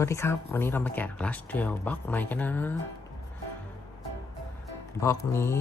วัสดีครับ วันนี้เรามาแกะ Rush Trail บล็อกใหม่กันนะบล็อกนี้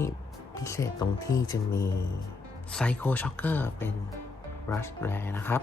พิเศษตรงที่จะมี Psycho Shocker เป็น Rush Rare นะครับ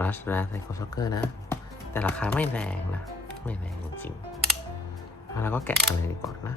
Rush Rare Psycho Shocker นะ แต่ราคาไม่แรงนะ ไม่แรงจริงๆเอาแล้วก็แกะกันเลยดีกว่านะ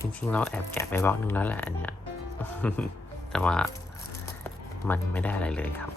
จริงๆ เราแอบแกะไปบล็อกหนึ่งแล้วแหละอันเนี้ยแต่ว่า มันไม่ได้อะไรเลยครับ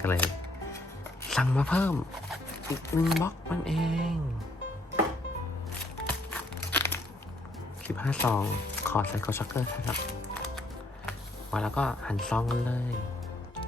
ก็เลย สั่งมาเพิ่มอีกหนึ่งบล็อกมันเองสิบห้าซองคอร์ดไซโคช็อกเกอร์ครับมาแล้วก็หั่นซองกันเลย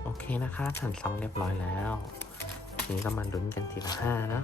โอเคนะคะหั่นซองเรียบร้อยแล้วทีนี้ก็มาลุ้นกันทีละห้านะ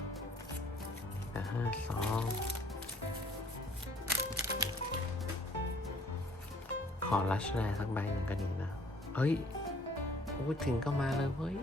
ทีละห้าซองขอรัชแรสักใบหนึ่งก็ดีนะ เฮ้ยพูดถึงก็มาเลยเฮ้ย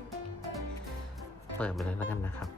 เปิดไปเลยแล้วกันนะครับ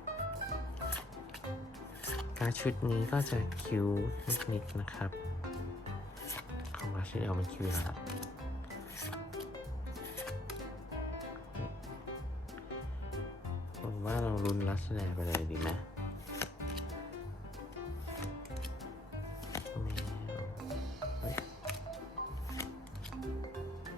การชุดนี้ก็จะคิวนิดๆนะครับ ของรัชเอลมันคิวแล้วครับผมว่าเรารุนรัชแรไปเลยดีไหม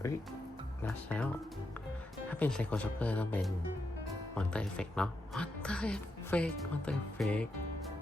เฮ้ยรัสแล้ว ถ้าเป็นไซโคช็อกเกอร์ต้องเป็นมอนเตอร์เอฟเฟกเนาะมอนเตอร์เอฟเฟกมอนเตอร์เอฟเฟก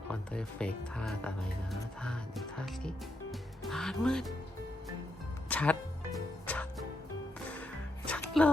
มอนเตอร์เอฟเฟกธาตุอะไรนะธาตุอีกธาตุสิธาตุมืด ชัด ชัด ชัดเล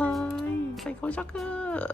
ยไซโคช็อกเกอร์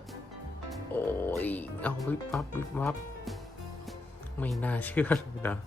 โอ้ย เอาวิบวับวิบวับ ไม่น่าเชื่อเลยนะ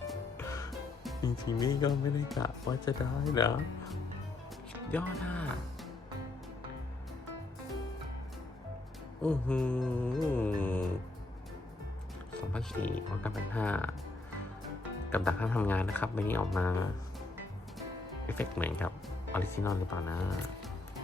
จริงๆนี่ก็ไม่ได้กะว่าจะได้นะยอดอะ อือหือสองพันสี่ของกันเป็นห้ากับดักห้ามทำงานนะครับใบนี้ออกมา เอฟเฟกต์เหมือนกับออริจินอลหรือเปล่านะ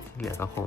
ที่เหลือก็คง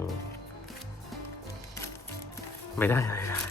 ไม่ได้อะไรเลย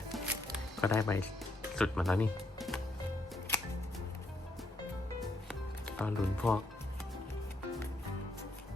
ก็ได้ใบสุดมาแล้วนี่ตอนลุ้นพวก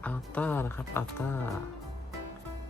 อัลต้านะครับอัลต้า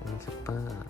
อันซูเปอร์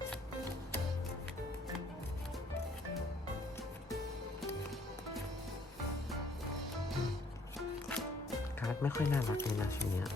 ไม่ค่อยน่ารักเลยนะชุดเนี้ย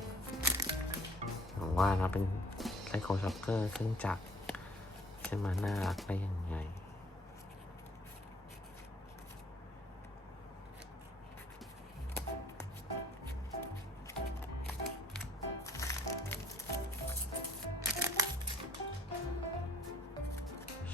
หวังว่านะเป็นไซโคช็อกเกอร์เครื่องจักรจะมาน่ารักได้ยังไง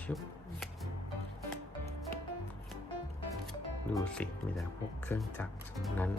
ชุบดูสิมีแต่พวกเครื่องจักรทั้งนั้น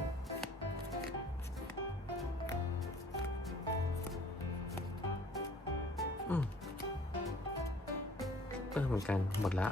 ออเหมือนกันหมดละ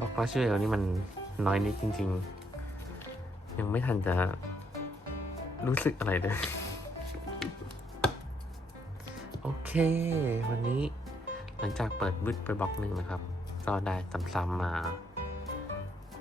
บอกว่าชื่อเอลนี่มันน้อยนิดจริง ๆ ยังไม่ทันจะรู้สึกอะไรเลย โอเค วันนี้หลังจากเปิดบึ้ดไปบล็อกหนึ่งนะครับ ก็ได้ซ้ำๆมา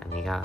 อันนี้ก็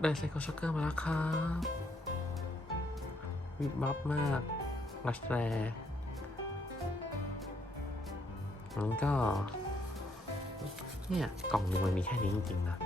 ได้ไซโคช็อกเกอร์มาแล้วครับวิบวับมากรัสแรมันก็ เนี่ยกล่องหนึ่งมันมีแค่นี้จริงๆนะ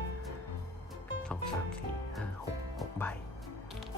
สองสามสี่ห้าหกหกใบ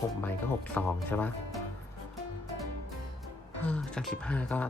หกใบก็หกซองใช่ปะเออจากสิบห้าก็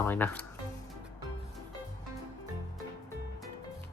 น้อยนะ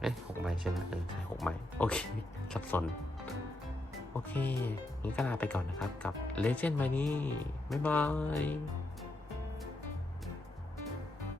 เอ๊ะหกใบใช่ไหมเออใช่หกใบโอเค สับสน โอเคนี้ก็ลาไปก่อนนะครับ กับเลเจนด์ใบนี้ บ๊ายบาย